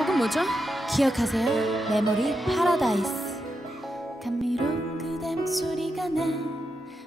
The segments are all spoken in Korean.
곡은 뭐죠? 기억하세요? 메모리 파라다이스 감미로운 그대 목소리가 내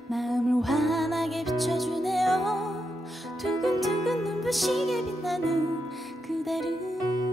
마음을 환하게 비춰주네요 두근두근 눈부시게 빛나는 그대를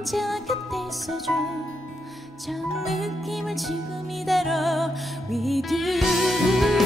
언제나 곁에 있어줘. 저 느낌을 지금 이대로 We do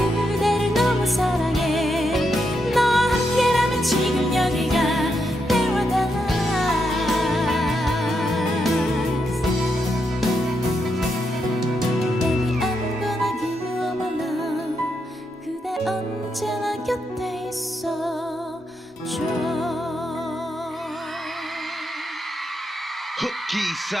Cookie side.